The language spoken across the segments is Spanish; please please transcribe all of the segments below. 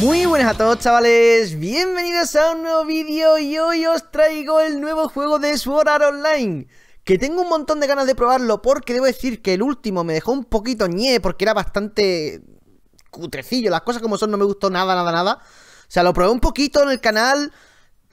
Muy buenas a todos chavales, bienvenidos a un nuevo vídeo y hoy os traigo el nuevo juego de Sword Art Online Que tengo un montón de ganas de probarlo porque debo decir que el último me dejó un poquito ñe porque era bastante cutrecillo. Las cosas como son no me gustó nada, nada, nada. O sea, lo probé un poquito en el canal,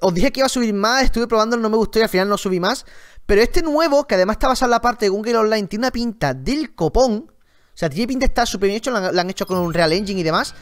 os dije que iba a subir más, estuve probando, no me gustó y al final no subí más. Pero este nuevo, que además está basado en la parte de Google Online, tiene una pinta del copón. O sea, tiene pinta estar súper bien hecho, lo han hecho con un Real Engine y demás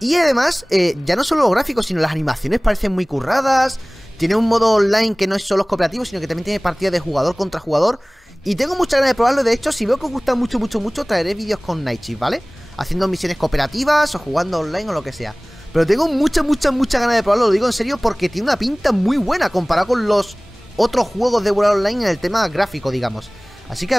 y además, eh, ya no solo los gráficos, sino las animaciones parecen muy curradas. Tiene un modo online que no es solo cooperativo, sino que también tiene partidas de jugador contra jugador. Y tengo muchas ganas de probarlo. De hecho, si veo que os gusta mucho, mucho, mucho, traeré vídeos con Nightship, ¿vale? Haciendo misiones cooperativas o jugando online o lo que sea. Pero tengo muchas, muchas, muchas ganas de probarlo. Lo digo en serio porque tiene una pinta muy buena comparado con los otros juegos de World Online en el tema gráfico, digamos. Así que a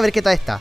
ver qué tal está.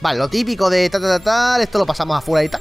Vale, lo típico de tal, tal, tal, esto lo pasamos afuera y tal.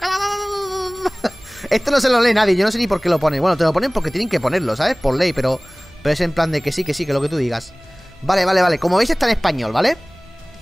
Esto no se lo lee nadie, yo no sé ni por qué lo ponen. Bueno, te lo ponen porque tienen que ponerlo, ¿sabes? Por ley, pero, pero es en plan de que sí, que sí, que lo que tú digas. Vale, vale, vale. Como veis está en español, ¿vale?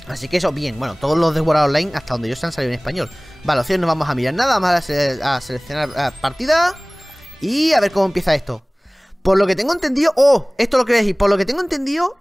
Así que eso, bien. Bueno, todos los de World Online, hasta donde yo han salido en español. Vale, opciones no vamos a mirar nada, vamos a, seleccionar partida. Y a ver cómo empieza esto. Por lo que tengo entendido... ¡Oh! Esto es lo que voy a decir. Por lo que tengo entendido...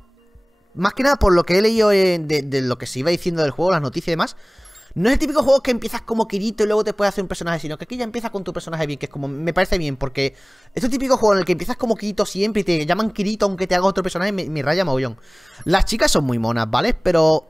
Más que nada por lo que he leído de lo que se iba diciendo del juego, las noticias y demás no es el típico juego que empiezas como Kirito y luego te puedes hacer un personaje, sino que aquí ya empiezas con tu personaje bien, que es como, me parece bien, porque es un típico juego en el que empiezas como Kirito siempre y te llaman Kirito aunque te haga otro personaje, me, raya mogollón. Las chicas son muy monas, ¿vale? Pero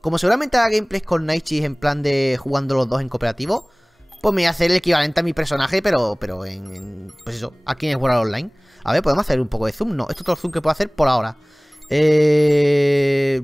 como seguramente haga gameplays con Nightshade en plan de jugando los dos en cooperativo, pues me voy a hacer el equivalente a mi personaje, pero, pero en, pues eso, aquí en World Online. A ver, ¿podemos hacer un poco de zoom? No, esto es todo el zoom que puedo hacer por ahora. Eh...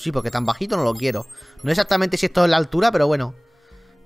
Sí, porque tan bajito no lo quiero. No exactamente si esto es la altura, pero bueno.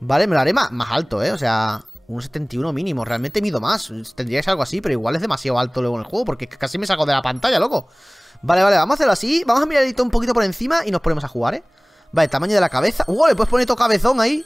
Vale, me lo haré más, alto, ¿eh? O sea, un 71 mínimo. Realmente mido más. Tendría que ser algo así, pero igual es demasiado alto luego en el juego, porque casi me saco de la pantalla, loco. Vale, vale, vamos a hacerlo así. Vamos a mirar un poquito por encima y nos ponemos a jugar, ¿eh? Vale, tamaño de la cabeza. ¡Uh! Le puedes poner todo cabezón ahí.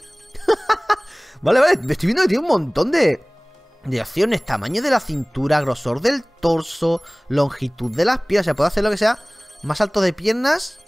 vale, vale. Estoy viendo que tiene un montón de, de opciones. Tamaño de la cintura, grosor del torso, longitud de las piernas. O sea, puedo hacer lo que sea. Más alto de piernas.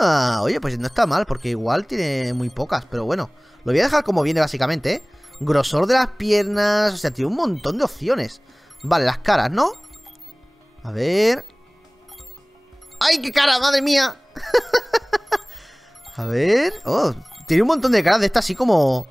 Ah, oye, pues no está mal, porque igual tiene muy pocas, pero bueno. Lo voy a dejar como viene básicamente, ¿eh? Grosor de las piernas, o sea, tiene un montón de opciones. Vale, las caras, ¿no? A ver... ¡Ay, qué cara, madre mía! a ver... Oh, tiene un montón de caras de estas así como...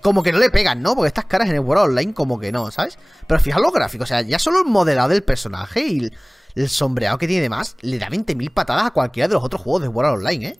como que no le pegan, ¿no? Porque estas caras en el World Online como que no, ¿sabes? Pero fijaos los gráficos, o sea, ya solo el modelado del personaje y el sombreado que tiene de más le da 20.000 patadas a cualquiera de los otros juegos de World Online, ¿eh?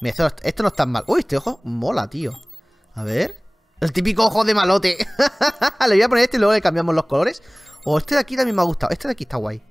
Mira, esto, no está mal. Uy, este ojo mola, tío. A ver. El típico ojo de malote. le voy a poner este y luego le cambiamos los colores. O este de aquí también me ha gustado. Este de aquí está guay.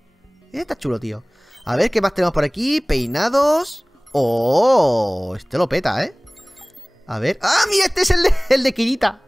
Este está chulo, tío. A ver, ¿qué más tenemos por aquí? Peinados. Oh, este lo peta, ¿eh? A ver. ¡Ah, mira! Este es el de, el de Kirita.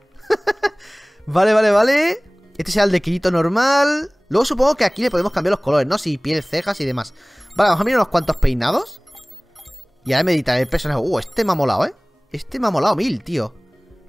vale, vale, vale. Este será el de Kirito normal. Luego supongo que aquí le podemos cambiar los colores, ¿no? Si piel, cejas y demás. Vale, vamos a mirar unos cuantos peinados. Y ahora meditaré el personaje. Uh, este me ha molado, ¿eh? Este me ha molado mil, tío.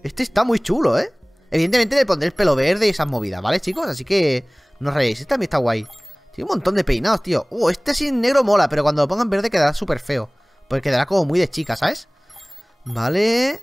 Este está muy chulo, ¿eh? Evidentemente le pondré el pelo verde y esas movidas, ¿vale, chicos? Así que no reís. Este también está guay. Tiene un montón de peinados, tío. Uh, este en negro mola, pero cuando lo pongan verde quedará súper feo. Porque quedará como muy de chica, ¿sabes? Vale.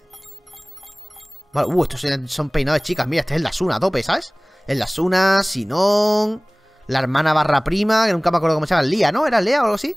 Vale, uh, estos son peinados de chicas. Mira, este es la Suna a tope, ¿sabes? En la Suna, Sinón, la hermana barra prima, que nunca me acuerdo cómo se llama, Lía, ¿no? ¿Era Lea o algo así?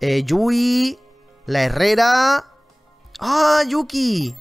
Eh, Yui, la Herrera... ¡Ah, Yuki!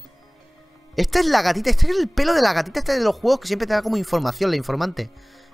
Esta es la gatita, este es el pelo de la gatita esta de los juegos que siempre te da como información, la informante.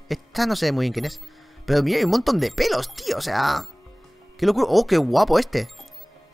Esta no sé muy bien quién es. Pero mira, hay un montón de pelos, tío, o sea... ¡Qué locura! ¡Oh, qué guapo este!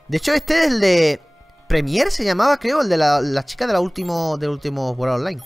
De hecho, este es el de... Premier se llamaba, creo, el de la, la chica de la último, del último World Online.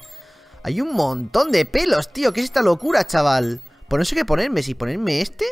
Hay un montón de pelos, tío. ¿Qué es esta locura, chaval? Pues no sé qué ponerme. Si ponerme este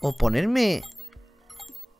o ponerme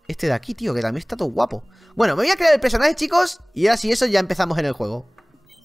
este de aquí, tío, que también está todo guapo. Bueno, me voy a crear el personaje, chicos. Y así eso ya empezamos en el juego.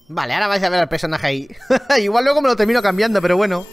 Vale, ahora vais a ver al personaje ahí. Igual luego me lo termino cambiando, pero bueno.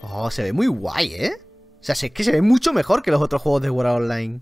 Oh, se ve muy guay, ¿eh? O sea, es que se ve mucho mejor que los otros juegos de World Online.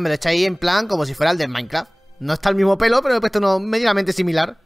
Me lo ahí en plan como si fuera el de Minecraft. No está el mismo pelo, pero he puesto uno medianamente similar.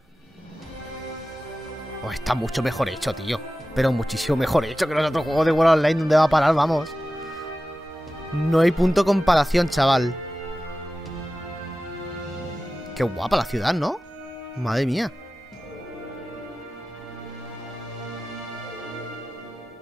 Oh, está mucho mejor hecho, tío. Pero muchísimo mejor hecho que los otros juegos de World Online donde va a parar, vamos. No hay punto de comparación, chaval. Qué guapa la ciudad, ¿no? Madre mía.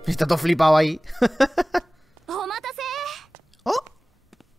Está todo flipado ahí.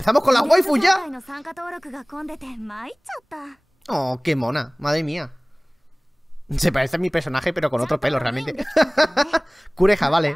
¡Empezamos con la waifu ya! ¡Oh, qué mona! Madre mía. Se parece a mi personaje, pero con otro pelo, realmente. Cureja, vale.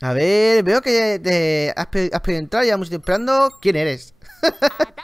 A ver, veo que te has, has pedido entrar, ya estoy esperando. ¿Quién eres?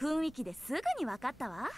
わからないの可憐で優しいあんたの幼なじみここでの名前はクレハよよろしくねあんたは相変わらずね雰囲気ですぐに分かったわ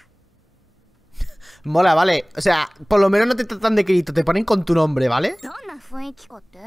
Mola, vale. O sea, por lo menos no te tratan de querido, te ponen con tu nombre, ¿vale? どんな雰囲気かって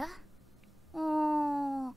うーん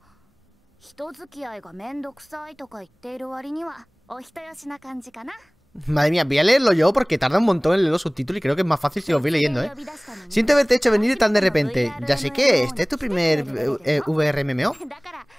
人付き合いがめんどくさいとか言っている割にはお人よしな感じかな Madre mía, voy a leerlo yo porque tarda un montón en leer los subtítulos y creo que es más fácil si los voy leyendo, ¿eh? Siento haberte hecho venir tan de repente. Ya sé que este es tu primer eh, VRMMO.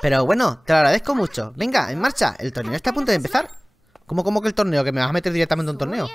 Pero bueno, te lo agradezco mucho. Venga, en marcha. El torneo está a punto de empezar. ¿Cómo, cómo que el torneo? ¿Que me vas a meter directamente a un torneo?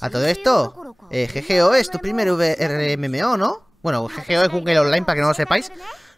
A todo esto, eh, GGO es tu primer VRMMO, ¿no? Bueno, GGO es Google Online para que no lo sepáis.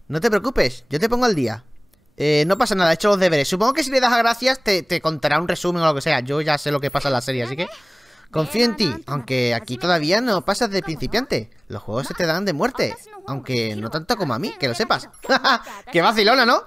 No te preocupes, yo te pongo al día. Eh, no pasa nada, he hecho los deberes. Supongo que si le das a gracias te, te, contará un resumen o lo que sea. Yo ya sé lo que pasa en la serie, así que... Confío en ti, aunque aquí todavía no pasas de principiante. Los juegos se te dan de muerte, aunque no tanto como a mí, que lo sepas. ¡Qué vacilona, ¿no?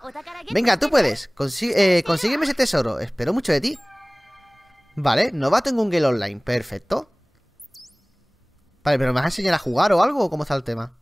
Venga, tú puedes. eh, consígueme ese tesoro. Espero mucho de ti. Vale, novato en Google Online. Perfecto. Vale, pero ¿me vas a enseñar a jugar o algo? ¿Cómo está el tema?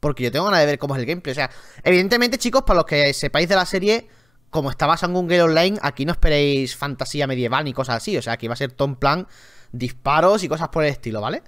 Porque yo tengo ganas de ver cómo es el gameplay. O sea, evidentemente, chicos, para los que sepáis de la serie, como está basado en Google Online, aquí no esperéis fantasía medieval ni cosas así. O sea, aquí va a ser todo en plan disparos y cosas por el estilo, ¿vale?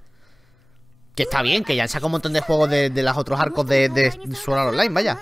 Que está bien, que ya han sacado un montón de juegos de, de los otros arcos de, de, Online, vaya.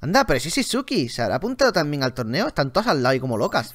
Anda, pero si Shizuki se habrá apuntado también al torneo. Están todas al lado y como locas.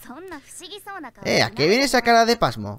Eh, ¿a qué viene esa cara de pasmo?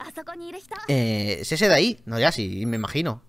Eh, es ese de ahí. No, ya sí, me imagino.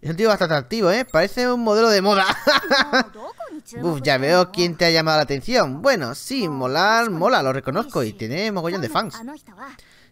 Es un tío bastante atractivo, ¿eh? Parece un modelo de moda. Uf, ya veo quién te ha llamado la atención. Bueno, sí, molar, mola, lo reconozco y tiene mogollón de fans.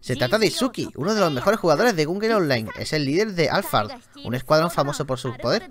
Se trata de Izuki, uno de los mejores jugadores de Google Online. Es el líder de Alphard, un escuadrón famoso por su poder.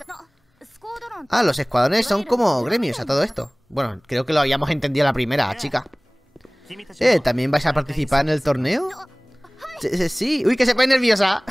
Ah, los escuadrones son como gremios a todo esto. Bueno, creo que lo habíamos entendido la primera, chica. Eh, ¿también vais a participar en el torneo? Sí, sí. Uy, que se pone nerviosa.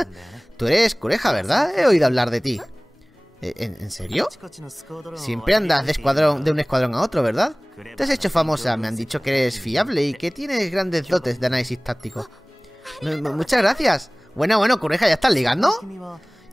Tú eres Cureja, ¿verdad? He oído hablar de ti. ¿En, ¿En, serio? Siempre andas de, escuadrón, de un escuadrón a otro, ¿verdad? Te has hecho famosa, me han dicho que eres fiable y que tienes grandes dotes de análisis táctico. muchas gracias. Bueno, bueno, Cureja, ¿ya estás ligando?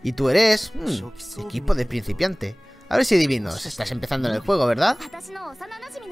Y tú eres... Hmm, equipo de principiante. A ver si adivinos. Estás empezando en el juego, ¿verdad?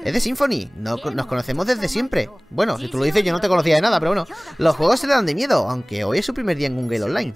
Es de Symphony. No, nos conocemos desde siempre. Bueno, si tú lo dices, yo no te conocía de nada, pero bueno. Los juegos se le dan de miedo, aunque hoy es su primer día en Google Online.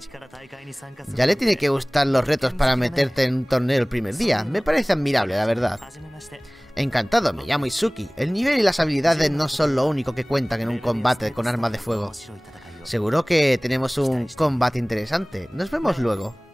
Ya le tiene que gustar los retos para meterte en un torneo el primer día. Me parece admirable, la verdad. Encantado, me llamo Izuki. El nivel y las habilidades no son lo único que cuentan en un combate con armas de fuego. Seguro que tenemos un combate interesante. Nos vemos luego.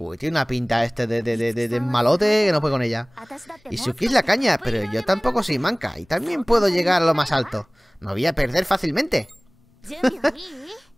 Uy, tiene una pinta este de, de, de, de, malote que no puede con ella. Izuki es la caña, pero yo tampoco soy manca y también puedo llegar a lo más alto. No voy a perder fácilmente.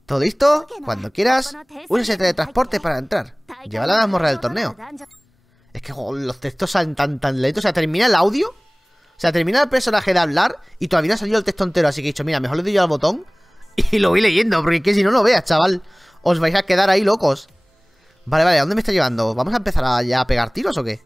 ¿Todo listo? Cuando quieras, usa ese teletransporte para entrar. Lleva la mazmorra del torneo. Es que los textos salen tan, tan lentos. O sea, termina el audio. O sea, termina el personaje de hablar y todavía no ha salido el texto entero. Así que he dicho, mira, mejor le doy yo al botón y lo voy leyendo. Porque que si no lo veas, chaval, os vais a quedar ahí locos. Vale, vale, ¿a dónde me está llevando? ¿Vamos a empezar a ya a pegar tiros o qué?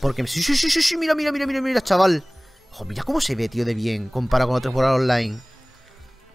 Porque... Sí, sí, sí, sí, sí, mira, mira, mira, mira, mira, chaval Ojo, mira cómo se ve, tío, de bien Comparado con otros jugadores online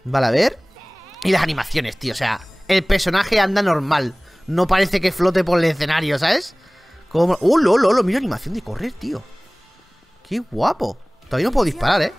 Vale, a ver Y las animaciones, tío, o sea El personaje anda normal No parece que flote por el escenario, ¿sabes? Como... ¡Oh, lolo, lo! Mira animación de correr, tío ¡Qué guapo! Todavía no puedo disparar, ¿eh?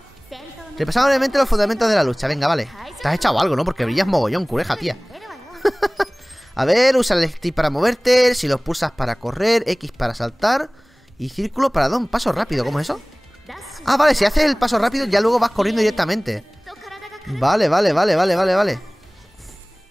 Repasamos brevemente los fundamentos de la lucha Venga, vale Te has echado algo, ¿no? Porque brillas mogollón, cureja, tía A ver, usa el stick para moverte, si lo pulsas para correr, X para saltar y círculo para dar un paso rápido. ¿Cómo es eso? Ah, vale, si haces el paso rápido ya luego vas corriendo directamente. Vale, vale, vale, vale, vale, vale.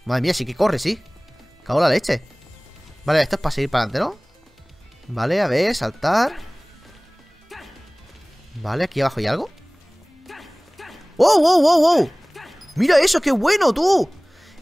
Madre mía, sí que corre, sí. Cago la leche. Vale, esto es para seguir para adelante, ¿no? Vale, a ver, saltar. Vale, aquí abajo hay algo. ¡Wow, wow, wow, wow! ¡Mira eso, qué bueno, tú!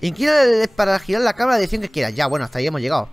Inclina para girar la cámara la dirección que quieras. Ya, bueno, hasta ahí hemos llegado.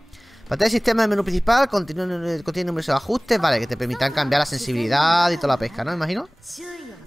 Pantalla de sistema del menú principal contiene, contiene numerosos ajustes, vale, que te permitan cambiar la sensibilidad y toda la pesca, ¿no? Imagino.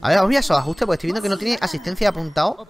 A ver, vamos a ver esos ajustes, porque estoy viendo que no tiene asistencia apuntado.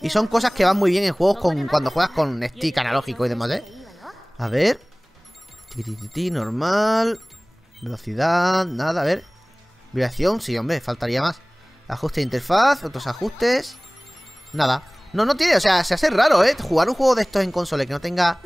Y son cosas que van muy bien en juegos con cuando juegas con stick analógico y demás, ¿eh? A ver. normal. Velocidad, nada, a ver. Vibración, sí, hombre, faltaría más. Ajuste de interfaz, otros ajustes. Nada. No, no tiene, o sea, se hace raro, ¿eh? Jugar un juego de estos en consola que no tenga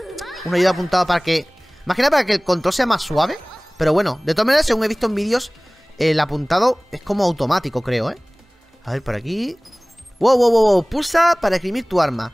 una ayuda apuntada para que... Imagina para que el control sea más suave. Pero bueno, de todas maneras, según he visto en vídeos, el apuntado es como automático, creo, ¿eh? A ver, por aquí... Wow, wow, wow. Pulsa para escribir tu arma.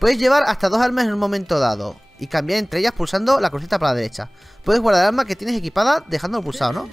Puedes llevar hasta dos armas en un momento dado y cambiar entre ellas pulsando la cruceta para la derecha. Puedes guardar el arma que tienes equipada dejándolo pulsado, ¿no?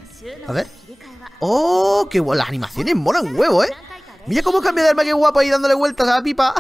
A ver. ¡Oh! ¡Qué Las animaciones molan huevo, ¿eh? Mira cómo cambia de arma, qué guapo ahí dándole vueltas a la pipa.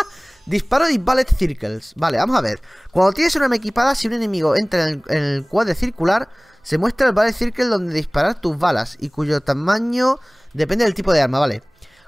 Disparo de ballet circles. Vale, vamos a ver. Cuando tienes una arma equipada, si un enemigo entra en el, en cuadro circular, se muestra el ballet circle donde disparar tus balas y cuyo tamaño depende del tipo de arma, vale.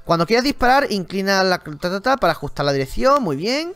Cuando quieras disparar, inclina la ta, para ajustar la dirección, muy bien.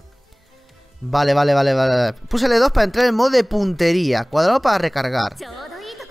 Vale, vale, vale, vale. Puse L2 para entrar en modo de puntería, cuadrado para recargar.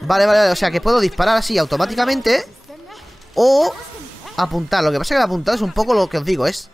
Vale, vale, vale, o sea que puedo disparar así automáticamente o apuntar. Lo que pasa es que el apuntar es un poco lo que os digo, es.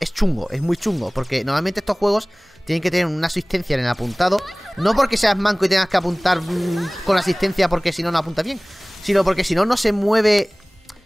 Es chungo, es muy chungo. Porque normalmente estos juegos tienen que tener una asistencia en el apuntado. No porque seas manco y tengas que apuntar mm, con asistencia porque si no, no apunta bien. Sino porque si no, no se mueve.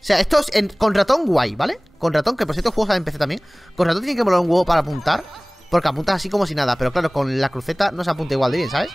O sea, esto es en- con ratón guay, ¿vale? Con ratón, que por cierto juegos en PC también. Con ratón tiene que molar un huevo para apuntar. Porque apuntas así como si nada. Pero claro, con la cruceta no se apunta igual de bien, ¿sabes?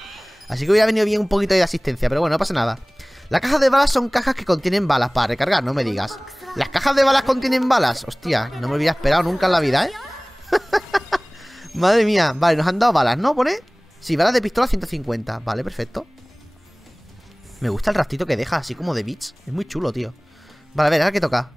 Así que hubiera venido bien un poquito de asistencia. Pero bueno, no pasa nada. Las cajas de balas son cajas que contienen balas para recargar, no me digas. ¿Las cajas de balas contienen balas? Hostia, no me hubiera esperado nunca en la vida, ¿eh? Madre mía. Vale, nos han dado balas, ¿no? ¿Pone? Sí, balas de pistola 150. Vale, perfecto. Me gusta el rastito que deja, así como de bits. Es muy chulo, tío. Vale, a ver, ahora qué toca.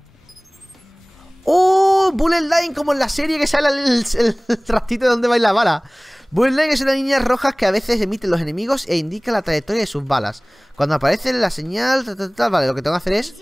¡Oh! Bullet Line, como en la serie que sale el, el- el rastito de donde va la bala. Bullseye es una línea roja que a veces emiten los enemigos e indica la trayectoria de sus balas. Cuando aparece la señal... Vale, lo que tengo que hacer es...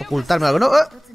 Ocultarme algo, ¿no? ¡Oh!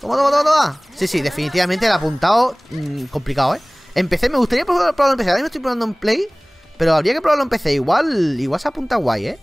Toma, toma, toma, toma. Sí, sí, definitivamente el apuntado mm, complicado, ¿eh? Empecé, me gustaría probarlo en PC. Ahora me estoy probando en Play, pero habría que probarlo en PC. Igual, igual se apunta guay, ¿eh?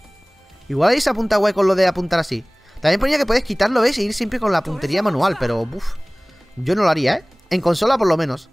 Igual ahí se apunta guay con lo de apuntar así. También ponía que puedes quitarlo, ¿ves? E ir siempre con la puntería manual, pero, uff, yo no lo haría, ¿eh? En consola por lo menos.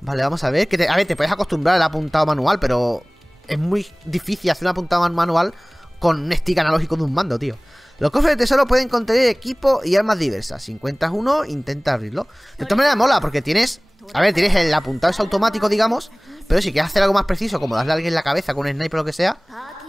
Vale, vamos a ver. Que a ver, te puedes acostumbrar al apuntado manual, pero es muy difícil hacer un apuntado manual con un stick analógico de un mando, tío. Los cofres de tesoro pueden contener equipo y armas diversas. Si encuentras uno, intenta abrirlo. De todas maneras, mola, porque tienes... A ver, tienes el apuntado es automático, digamos. Pero si quieres hacer algo más preciso, como darle a alguien en la cabeza con un sniper o lo que sea,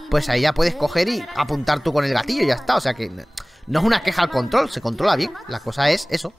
pues ahí ya puedes coger y apuntar tú con el gatillo y ya está. O sea que no es una queja al control, se controla bien. La cosa es eso.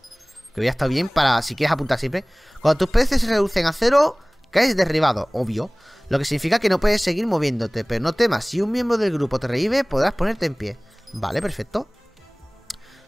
Que hubiera estado bien para si quieres apuntar siempre. Cuando tus peces se reducen a cero, caes derribado, obvio. Lo que significa que no puedes seguir moviéndote. Pero no temas, si un miembro del grupo te revive, podrás ponerte en pie. Vale, perfecto.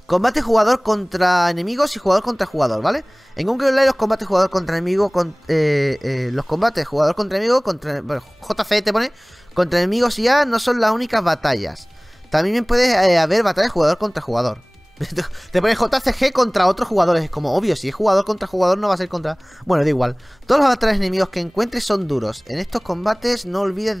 Combate jugador contra enemigos y jugador contra jugador, ¿vale? En un Online los combates jugador contra enemigo con, eh, eh, Los combates jugador contra enemigo contra... Bueno, JC te pone Contra enemigos y A no son las únicas batallas También puede eh, haber batallas jugador contra jugador Te pones JCG contra otros jugadores. Es como obvio, si es jugador contra jugador no va a ser contra... Bueno, da igual. Todos los avatares enemigos que encuentres son duros. En estos combates no olvides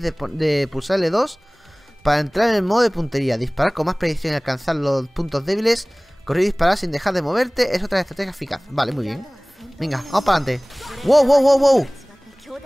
de, de pulsar L2 e para entrar en el modo de puntería. Disparar con más predicción y alcanzar los puntos débiles. Correr y disparar sin dejar de moverte es otra estrategia eficaz. Vale, muy bien. Venga, vamos para adelante. ¡Wow, wow, wow, wow!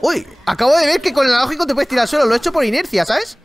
¡Uy! Acabo de ver que con el analógico te puedes tirar al suelo. Lo he hecho por inercia, ¿sabes?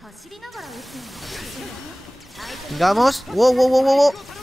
Vamos. ¡Wow, wow, wow, wow! wow.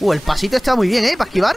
Uh, el pasito está muy bien, ¿eh? Para esquivar.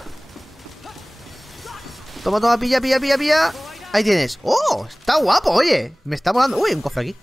Toma, toma, pilla, pilla, pilla, pilla. Ahí tienes. ¡Oh! Está guapo, oye. Me está molando. Uy, un cofre aquí.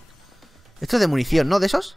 Esto es de munición, ¿no? ¿De esos?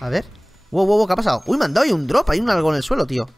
A ver. Wow, wow, wow, ¿qué ha pasado? Uy, me han dado ahí un drop. Hay un algo en el suelo, tío.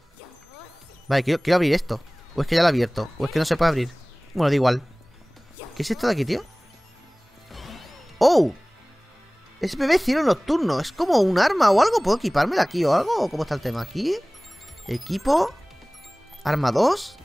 Vale, quiero, abrir esto. O es que ya lo he abierto. O es que no se puede abrir. Bueno, da igual. ¿Qué es esto de aquí, tío? ¡Oh! SPB cielo nocturno. ¿Es como un arma o algo? ¿Puedo equipármela aquí o algo? ¿O cómo está el tema? Aquí. Equipo. Arma 2.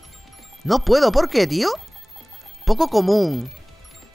No puedo, ¿por qué, tío? Poco común.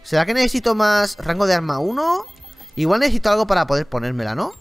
¿Será que necesito más rango de arma 1? Igual necesito algo para poder ponérmela, ¿no?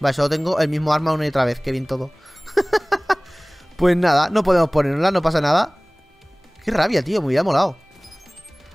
Vale, solo tengo el mismo arma una y otra vez. Qué bien todo. pues nada, no podemos ponérnosla, no pasa nada. Qué rabia, tío, me hubiera molado.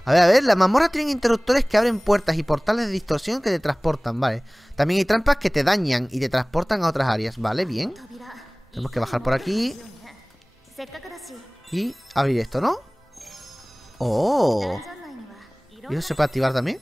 A ver, a ver, las mazmorras tienen interruptores que abren puertas y portales de distorsión que te transportan, vale. También hay trampas que te dañan y te transportan a otras áreas, vale, bien. Tenemos que bajar por aquí y abrir esto, ¿no? ¡Oh! ¿Y eso se puede activar también?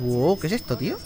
Wow, ¿qué es esto, tío?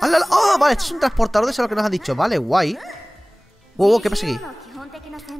¡Hala, hala! ¡Oh, vale! Esto es un transportador eso lo que nos han dicho. Vale, guay. Wow, ¿qué pasa aquí?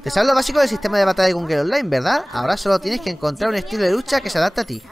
Te sabes lo básico del sistema de batalla de Gunker Online, ¿verdad? Ahora solo tienes que encontrar un estilo de lucha que se adapte a ti.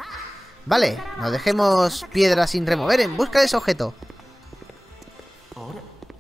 Vale, nos dejemos piedras sin remover en busca de ese objeto.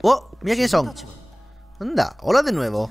¡Oh! Mira quiénes son. Anda, hola de nuevo.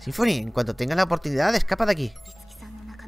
Symphony, en cuanto tengas la oportunidad, escapa de aquí.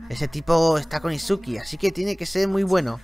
Ese tipo está con Izuki, así que tiene que ser muy bueno.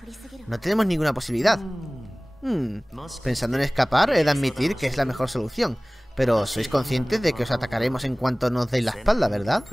No tenemos ninguna posibilidad. Hmm, Pensando en escapar, he de admitir que es la mejor solución. Pero sois conscientes de que os atacaremos en cuanto nos deis la espalda, ¿verdad?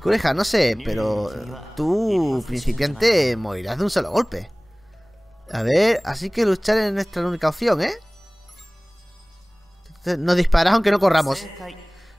Kureha, no sé, pero tú, principiante, morirás de un solo golpe. A ver, así que luchar es nuestra única opción, ¿eh? Nos disparas aunque no corramos.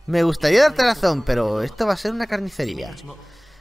Me gustaría darte razón, pero esto va a ser una carnicería.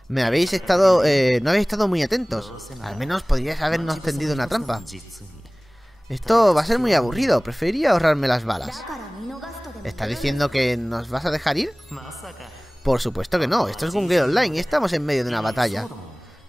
Me habéis estado... Eh, no habéis estado muy atentos. Al menos podríais habernos tendido una trampa. Esto va a ser muy aburrido. Preferiría ahorrarme las balas. ¿Estás diciendo que nos vas a dejar ir? Por supuesto que no. Esto es Gunge Online y estamos en medio de una batalla.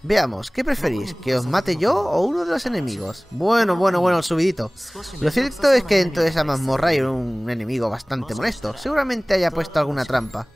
Veamos, ¿qué preferís? ¿Que os mate yo o uno de los enemigos? Bueno, bueno, bueno, el subidito. Lo cierto es que dentro de esa mazmorra hay un enemigo bastante molesto. Seguramente haya puesto alguna trampa.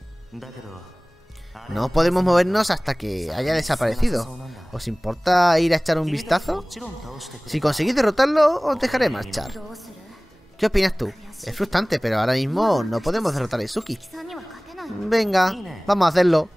No podemos movernos hasta que haya desaparecido. ¿Os importa ir a echar un vistazo? Si conseguís derrotarlo, os dejaré marchar. ¿Qué opinas tú? Es frustrante, pero ahora mismo no podemos derrotar a Izuki. Venga, vamos a hacerlo.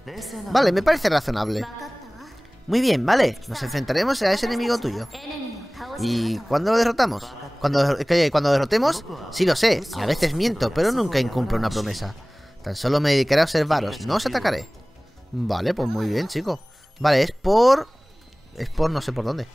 Vale, me parece razonable. Muy bien, vale. Nos enfrentaremos a ese enemigo tuyo. ¿Y cuándo lo derrotamos? Cuando, cuando derrotemos, sí lo sé. A veces miento, pero nunca incumplo una promesa. Tan solo me dedicaré a observaros, no os atacaré. Vale, pues muy bien, chicos. Vale, es por... Es por no sé por dónde.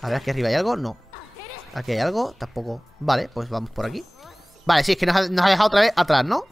A ver, aquí arriba hay algo. No. Aquí hay algo. Tampoco. Vale, pues vamos por aquí. Vale, sí, es que nos ha, dejado otra vez atrás, ¿no?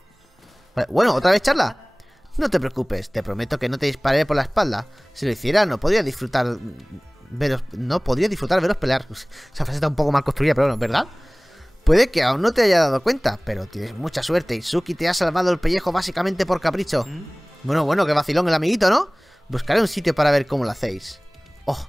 bueno, otra vez charla. No te preocupes, te prometo que no te dispararé por la espalda. Si lo hiciera, no podría disfrutar veros, no podría disfrutar veros pelear. Esa frase está un poco mal construida, pero bueno, ¿verdad? Puede que aún no te haya dado cuenta, pero tienes mucha suerte. Izuki te ha salvado el pellejo básicamente por capricho. Bueno, bueno, qué vacilón el amiguito, ¿no? Buscaré un sitio para ver cómo lo hacéis. Oh,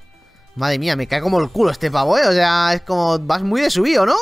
madre mía, me cae como el culo este pavo, ¿eh? O sea, es como... Vas muy de subido, ¿no?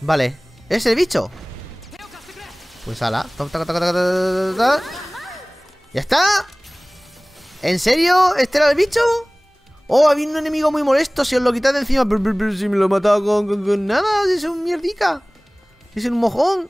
Vale, ¿es el bicho? Pues ala ¿Ya está? ¿En serio? ¿Este era el bicho? Oh, había un enemigo muy molesto. Si os lo quitáis de encima pero, si me lo he matado con, nada Si es un mierdica. Es un mojón.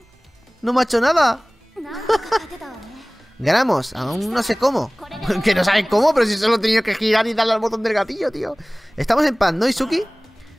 No me ha hecho nada. Ganamos, aún no sé cómo. Que no sabes cómo, pero si solo he tenido que girar y darle al botón del gatillo, tío. Estamos en paz, ¿no, Izuki?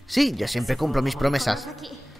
Sí, yo siempre cumplo mis promesas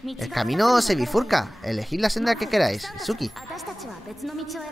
el camino se bifurca. Elegid la senda que queráis, Izuki.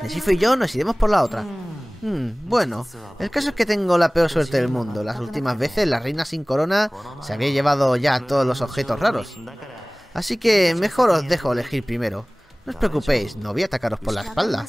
Nesifo y yo nos iremos por la otra. Hmm, bueno, el caso es que tengo la peor suerte del mundo. Las últimas veces la reina sin corona se había llevado ya todos los objetos raros. Así que mejor os dejo elegir primero. No os preocupéis, no voy a atacaros por la espalda.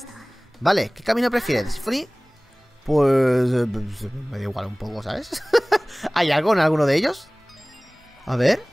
Vale, ¿qué camino prefieres? ¿Free? Pues... Eh, me da igual un poco, ¿sabes? ¿Hay algo en alguno de ellos? A ver...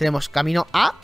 Tenemos camino A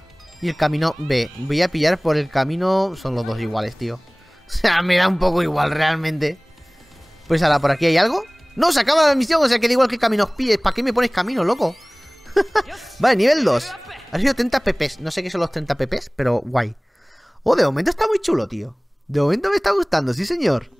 y el camino B. Voy a pillar por el camino... Son los dos iguales, tío. O sea, me da un poco igual realmente. Pues ahora, ¿por aquí hay algo? ¡No! Se acaba la misión, o sea que da igual que caminos pilles. ¿Para qué me pones camino, loco? vale, nivel 2. Ha sido 30 pp's. No sé qué son los 30 pp's, pero guay. Oh, de momento está muy chulo, tío. De momento me está gustando, sí señor.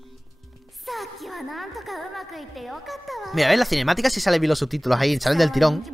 Mira, ves la cinemática si sale bien los subtítulos ahí, salen del tirón.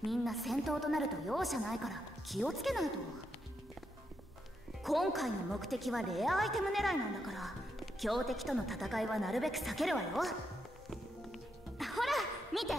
みんな戦闘となると容赦ないから気をつけないと。今回の目的はレアアイテム狙いなんだから強敵との戦いはなるべく避けるわよ。ほら見て。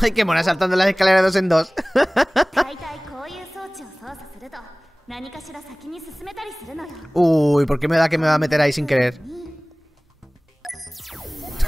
Ay, qué mona saltando las escaleras dos en dos. Uy, ¿por qué me da que me va a meter ahí sin querer?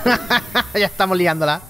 ya estamos liándola.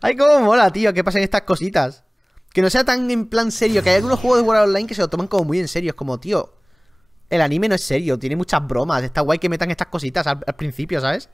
Ay, cómo mola, tío, que pasen estas cositas. Que no sea tan en plan serio, que hay algunos juegos de World Online que se lo toman como muy en serio. Es como, tío, el anime no es serio, tiene muchas bromas. Está guay que metan estas cositas al, principio, ¿sabes?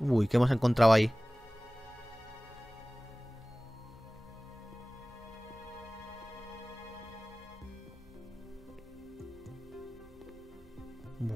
Uy, ¿qué hemos encontrado ahí?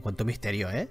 Cuánto misterio, ¿eh?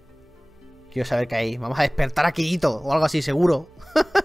Quiero saber qué hay. Vamos a despertar a Kirito o algo así, seguro.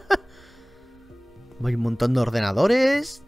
Hay un montón de ordenadores.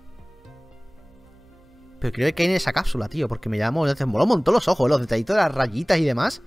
Pero creo que hay en esa cápsula, tío. Porque me llamo. Me un montón los ojos, los detallitos de las rayitas y demás.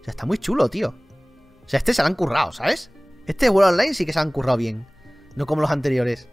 O sea, está muy chulo, tío. O sea, este se lo han currado, ¿sabes? Este World Online sí que se han currado bien. No como los anteriores.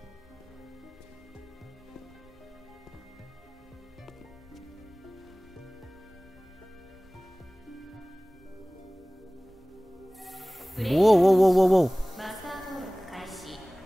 Wow, wow, wow, wow, wow.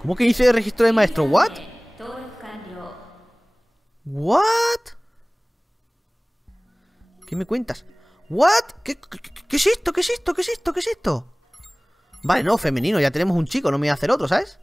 ¿Cómo que hice el registro de maestro? ¿What? ¿What? ¿Qué me cuentas? ¿What? ¿Qué, qué, qué es esto? ¿Qué es esto? ¿Qué es esto? ¿Qué es esto? Vale, no, femenino, ya tenemos un chico, no me voy a hacer otro, ¿sabes?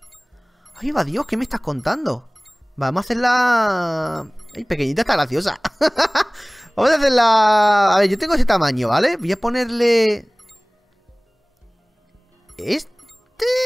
Ay, va Dios, ¿qué me estás contando? Vamos a hacerla... Ay, pequeñita está graciosa Vamos a hacerla... A ver, yo tengo ese tamaño, ¿vale? Voy a ponerle... Este...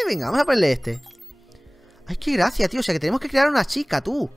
Venga, vamos a ponerle este Ay, qué gracia, tío. O sea, que tenemos que crear una chica, tú.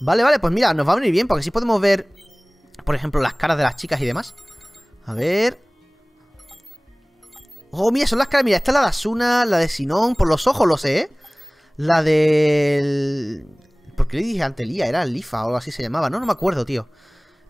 Vale, vale, pues mira, nos va a venir bien Porque así podemos ver, por ejemplo, las caras de las chicas y demás. A ver. Oh, mira, son las caras. Mira, esta es la de Asuna, la de Sinón. Por los ojos lo sé, ¿eh? La del... ¿Por qué le dije ante Lía? Era Lifa o algo así se llamaba. No, no me acuerdo, tío.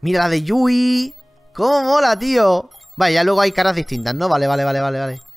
Mira, la de Yui. ¡Cómo mola, tío! Vale, ya luego hay caras distintas, ¿no? Vale, vale, vale, vale, vale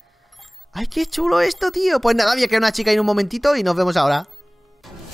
¡Ay, qué chulo esto, tío! Pues nada, voy a crear una chica en un momentito y nos vemos ahora.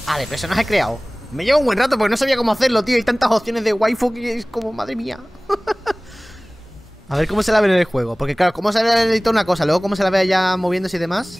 Vale, personaje creado. Me lleva un buen rato porque no sabía cómo hacerlo, tío. Hay tantas opciones de waifu que es como, madre mía. A ver cómo se la ve en el juego Porque claro, cómo se ve en el editor una cosa Luego cómo se la ve ya moviéndose y demás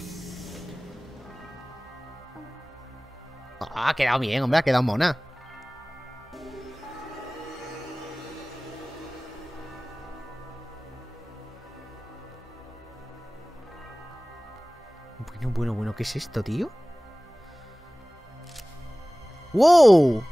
Ah, ha quedado bien, hombre, ha quedado mona Bueno, bueno, bueno, ¿qué es esto, tío? ¡Wow!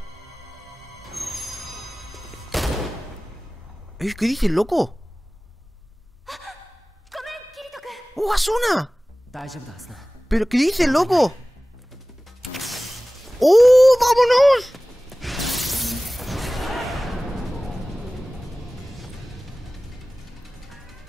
¿Eh? ¿Qué dices, loco? ¡Oh, Asuna! ¿Pero qué dices, loco? ¡Oh, vámonos!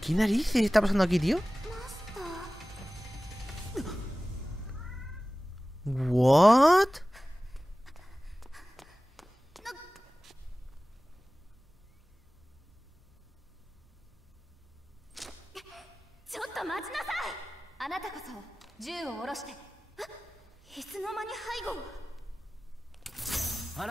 ¿Qué narices está pasando aquí, tío?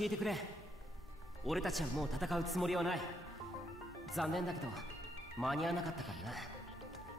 聞いてくれ俺たちはもう戦うつもりはない残念だけど間に合わなかったか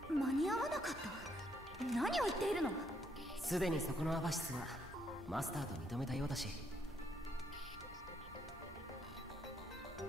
らな間に合わなかった何を言っているのすでにそこのアバシスはマスターと認めたようだし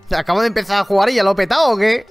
¿Acabo de empezar a jugar y ya lo he petado o qué?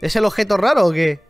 ¿Es el objeto raro o qué?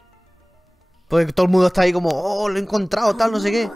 Porque todo el mundo está ahí como, oh, lo he encontrado, tal, no sé qué.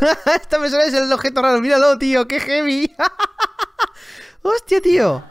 Esta persona es el objeto raro. Míralo, tío. ¡Qué heavy! ¡Hostia, tío!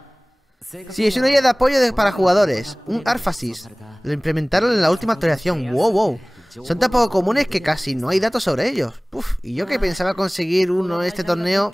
Sí, es una área de apoyo para jugadores. Un Arfasis. Lo implementaron en la última actualización. ¡Wow, wow! Son tan poco comunes que casi no hay datos sobre ellos. Uf, y yo que pensaba conseguir uno en este torneo...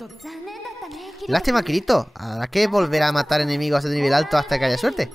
Lástima, Kirito. Habrá que volver a matar enemigos de nivel alto hasta que haya suerte.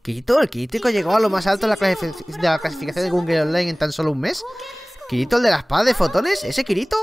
Kirito, el Kiritico llegó a lo más alto de la, de la clasificación de Google Online en tan solo un mes. ¿Kirito el de la espada de fotones? ¿Ese Kirito?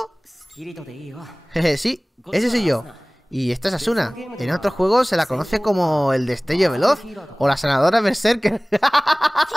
Jeje, sí, ese soy yo. Y esta es Asuna. En otros juegos se la conoce como el destello veloz o la sanadora Berserker.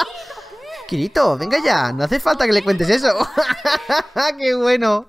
Kirito, venga ya, no hace falta que le cuentes eso. ¡Qué bueno!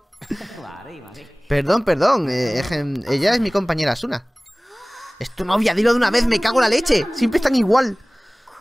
Perdón, perdón, eh, ella es mi compañera Asuna. Es tu novia, dilo de una vez, me cago en la leche. Siempre están igual.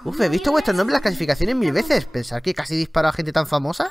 Uf, he visto vuestros nombres en las clasificaciones mil veces. Pensar que casi disparo a gente tan famosa.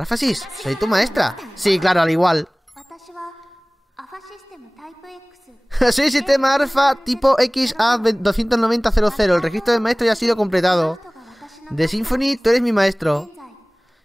Alfasis, soy tu maestra. Sí, claro, al igual. Soy sistema alfa tipo XA29000. El registro del maestro ya ha sido completado. De Symphony, tú eres mi maestro.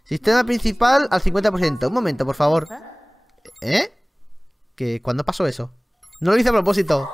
Sistema principal al 50%. Un momento, por favor. ¿Eh? ¿Cuándo pasó eso? No lo hice a propósito.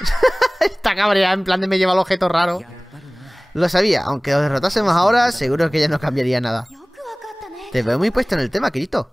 Esta cabrea en plan de me lleva el objeto raro. Lo sabía, aunque os derrotásemos ahora, seguro que ya no cambiaría nada. Te veo muy puesto en el tema, Kirito.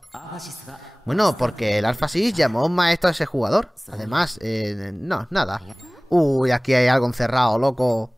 Bueno, porque el Alpha 6 llamó maestro a ese jugador. Además, eh, no, nada. Uy, aquí hay algo encerrado, loco.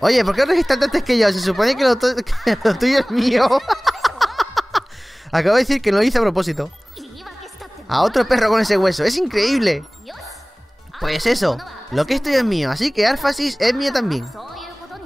Oye, ¿por qué registraste antes que yo? Se supone que lo, tuyo es mío. Acabo de decir que lo hice a propósito. A otro perro con ese hueso. ¡Es increíble! Pues eso. Lo que es tuyo es mío. Así que Alpha es mío también.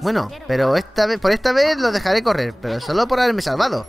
Bueno, pero esta vez, por esta vez los dejaré correr, pero solo por haberme salvado.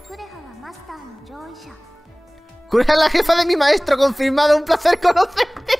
Kureha la jefa de mi maestro, confirmado, un placer conocerte.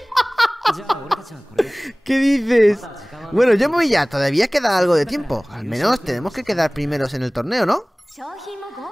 ¿Qué dices? Bueno, yo me voy ya, todavía queda algo de tiempo. Al menos tenemos que quedar primeros en el torneo, ¿no?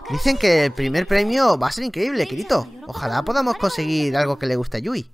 Dicen que el primer premio va a ser increíble, Kirito. Ojalá podamos conseguir algo que le guste a Yui.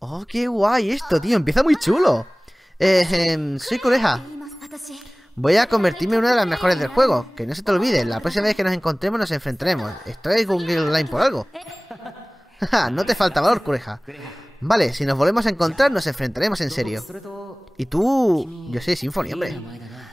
Oh, qué guay esto, tío. Empieza muy chulo. Eh, eh soy Kureha. Voy a convertirme en una de las mejores del juego. Que no se te olvide, la próxima vez que nos encontremos nos enfrentaremos. Estoy con Google Online por algo. no te falta valor, Cureja. Vale, si nos volvemos a encontrar nos enfrentaremos en serio. Y tú... Yo sé, Symphony, hombre.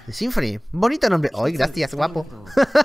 Symphony, bonito nombre. Ay, gracias, guapo.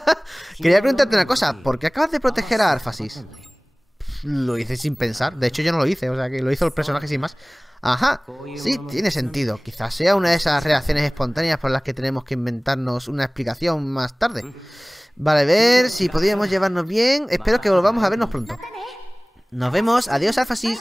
Quería preguntarte una cosa. ¿Por qué acabas de proteger a Arfasis? Lo hice sin pensar. De hecho, yo no lo hice. O sea, que lo hizo el personaje sin más. Ajá, sí, tiene sentido. Quizás sea una de esas reacciones espontáneas por las que tenemos que inventarnos una explicación más tarde. Vale, a ver si podíamos llevarnos bien. Espero que volvamos a vernos pronto. Nos vemos. Adiós, Alfasis.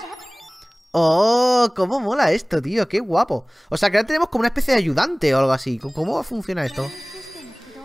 ¡Oh! ¿Cómo mola esto, tío? ¡Qué guapo! O sea, que ahora tenemos como una especie de ayudante o algo así. ¿Cómo funciona esto?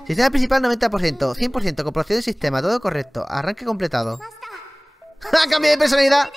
Sistema principal 90%, 100%, comprobación del sistema, todo correcto. Arranque completado. ¡Ja! ¡Cambio de personalidad!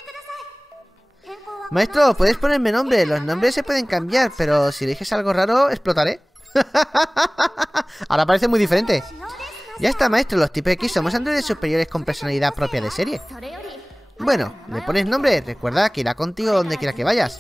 Maestro, puedes ponerme nombre. Los nombres se pueden cambiar, pero si eliges algo raro, explotaré. Ahora parece muy diferente. Ya está, maestro. Los tipos X somos androides superiores con personalidad propia de serie. Bueno, le pones nombre. Recuerda que irá contigo donde quiera que vayas.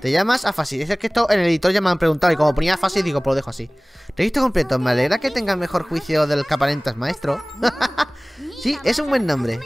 Te llamas Afasis. Es que esto en el editor ya me han preguntado y como ponía Afasis digo, pues lo dejo así. Registro completo. Me alegra que tengas mejor juicio del que aparentas, maestro. sí, es un buen nombre.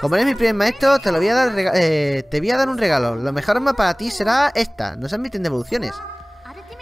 Como eres mi primer maestro, te lo voy a dar eh, te voy a dar un regalo. Lo mejor arma para ti será esta. No se admiten devoluciones.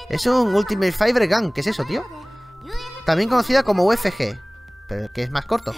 Es un Ultimate Fiber Gun. ¿Qué es eso, tío? También conocida como UFG. Pero que es más corto.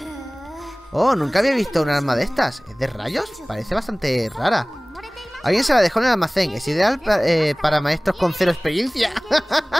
Oh, nunca había visto un arma de estas. ¿Es de rayos? Parece bastante rara. Alguien se la dejó en el almacén. Es ideal eh, para maestros con cero experiencia.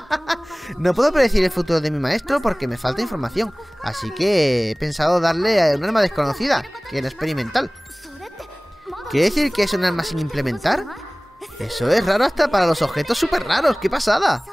no puedo predecir el futuro de mi maestro porque me falta información. Así que he pensado darle a un arma desconocida, que era experimental. ¿Quiere decir que es un arma sin implementar? Eso es raro hasta para los objetos súper raros. ¡Qué pasada!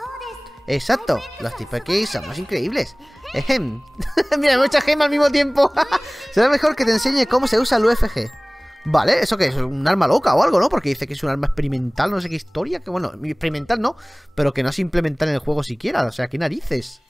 Exacto, los tipos que somos increíbles. Ejem. Mira, muchas gemas al mismo tiempo. Será mejor que te enseñe cómo se usa el UFG. Vale, ¿eso qué es? ¿Un arma loca o algo, no? Porque dice que es un arma experimental, no sé qué historia. Que bueno, experimental no, pero que no se implementa en el juego siquiera. O sea, qué narices.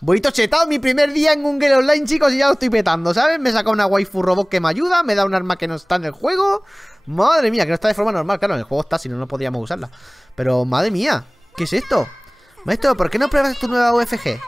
Bonito chetado, mi primer día en un game online, chicos, y ya lo estoy petando, ¿sabes? Me saca una waifu robot que me ayuda, me da un arma que no está en el juego. Madre mía, que no está de forma normal, claro, en el juego está, si no, no podíamos usarla. Pero, madre mía, ¿qué es esto? Maestro, ¿por qué no pruebas tu nueva UFG?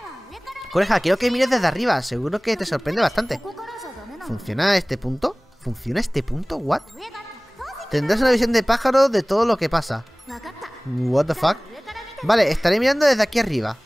Coreja, quiero que mires desde arriba, seguro que te sorprende bastante. ¿Funciona este punto? ¿Funciona este punto? ¿What? Tendrás una visión de pájaro de todo lo que pasa. ¿What the fuck? Vale, estaré mirando desde aquí arriba.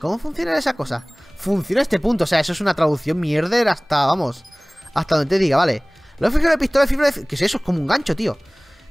¿Cómo funciona esa cosa? Funciona este punto, o sea, eso es una traducción mierder hasta, vamos, hasta donde te diga, vale. Los fijos de pistola de fibra de... ¿Qué es eso? Es como un gancho, tío.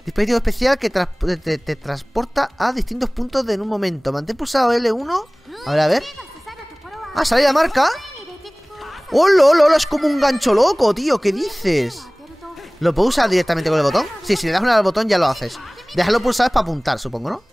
Dispositivo especial que te, transporta a distintos puntos de en un momento. Mantén pulsado L1. A ver, a ver. Ah, sale la marca. ¡Hola, oh, hola, hola! Es como un gancho loco, tío. ¿Qué dices? ¿Lo puedo usar directamente con el botón? Sí, si le das una al botón ya lo haces Déjalo pulsado es para apuntar, supongo, ¿no?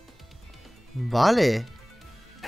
Vale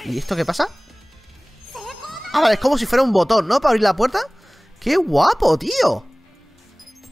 ¿Y esto qué pasa? Ah, vale, es como si fuera un botón, ¿no? Para abrir la puerta ¡Qué guapo, tío!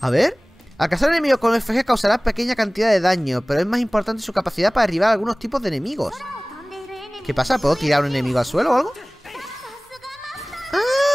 A ver Al cazar enemigos con FG causará pequeña cantidad de daño Pero es más importante su capacidad para derribar algunos tipos de enemigos ¿Qué pasa? ¿Puedo tirar un enemigo al suelo o algo? ¡Ah!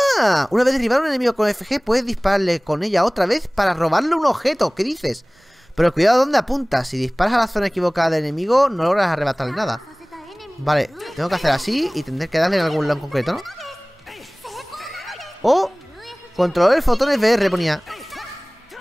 Una vez derribar a un enemigo con FG, puedes dispararle con ella otra vez para robarle un objeto. ¿Qué dices? Pero cuidado dónde apuntas. Si disparas a la zona equivocada del enemigo, no logras arrebatarle nada. Vale, tengo que hacer así y tendré que darle en algún lado en concreto, ¿no? ¡Oh! Controlar el fotones VR ponía.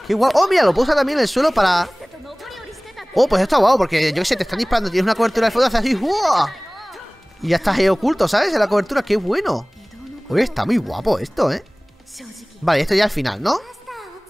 ¡Qué guapo! ¡Oh, mira! Lo usar también en el suelo para... Oh, pues está guau, porque yo qué sé, te están disparando, tienes una cobertura de haces así, ¡guau! Y ya estás ahí oculto, ¿sabes? En la cobertura, qué bueno. Oye, está muy guapo esto, ¿eh? Vale, esto ya al final, ¿no?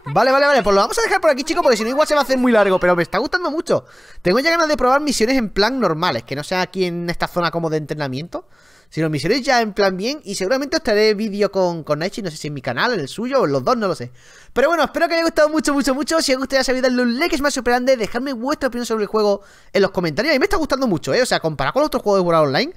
Vale, vale, vale, pues lo vamos a dejar por aquí, chicos Porque si no igual se va a hacer muy largo, pero me está gustando mucho Tengo ya ganas de probar misiones en plan normales Que no sea aquí en esta zona como de entrenamiento Sino misiones ya en plan bien Y seguramente os traeré vídeo con, con No sé si en mi canal, en el suyo o en los dos, no lo sé Pero bueno, espero que haya gustado mucho, mucho, mucho Si os gusta ya sabéis darle un like, es más super grande Dejadme vuestra opinión sobre el juego en los comentarios A mí me está gustando mucho, ¿eh? O sea, comparado con otros juegos de World Online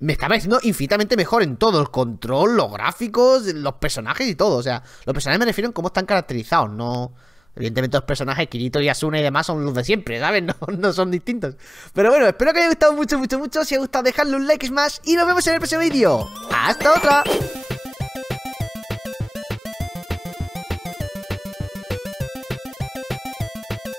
me está pareciendo infinitamente mejor en todo, el control, los gráficos, los personajes y todo. O sea, los personajes me refiero en cómo están caracterizados, no... Evidentemente los personajes, Kirito y Asuna y demás, son los de siempre, ¿sabes? No, no son distintos. Pero bueno, espero que haya gustado mucho, mucho, mucho. Si os ha gustado, dejadle un like, más y nos vemos en el próximo vídeo. ¡Hasta otra!